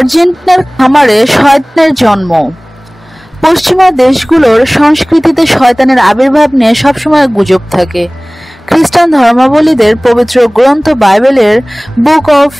আর্জেন্টিনার খামারে শয়তানের জন্ম। পশ্চিমা দেশগুলোর সংস্কৃতিতে শয়তানের আবির্ভাব নিয়ে সবসময় গুজব থাকে। খ্রিস্টান ধর্মাবলীদের পবিত্র গ্রন্থ বাইবেলের বুক অফ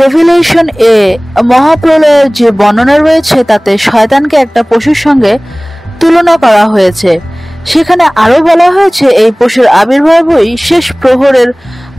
রেভিলেশন এ মহাপ্রলয়ের যে বর্ণনা রয়েছে, তাতে শয়তানকে একটা পশুর সঙ্গে তুলনা করা হয়েছে। সেখানে আরও বলা হয়েছে, এই পশুর আবির্ভাবই শেষ প্রহরের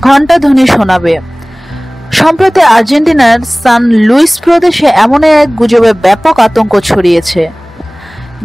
ঘণ্টাধ্বনি শোনাবে। সম্প্রতি আর্জেন্টিনার সান লুইস প্রদেশে এমন এক গুজবে ব্যাপক আতঙ্ক ছড়িয়েছে।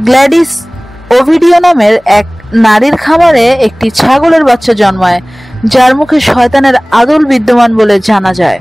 গ্ল্যাডিস ওভিডিও নামের এক নারীর খামারে একটি ছাগলের বাচ্চা জন্মায়, যার মুখে শয়তানের আদল বিদ্যমান বলে জানা যায়।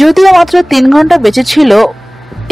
যদিও মাত্র তিন ঘণ্টা বেঁচে ছিল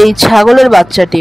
এই ছাগলের বাচ্চাটি,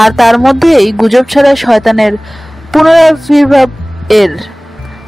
আর তার মধ্যেই গুজব ছড়ায় শয়তানের পুনরাবির্ভাব এর।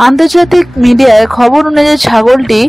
আন্তর্জাতিক মিডিয়ায় খবর অনুযায়ী ছাগলটি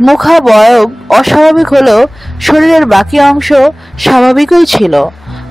মুখাবয়ব অস্বাভাবিক হলেও শরীরের বাকি অংশ স্বাভাবিকই ছিল।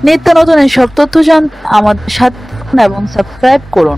নিত্য নতুন এসব তথ্য জান আমার সাথে এবং সাবস্ক্রাইব করুন।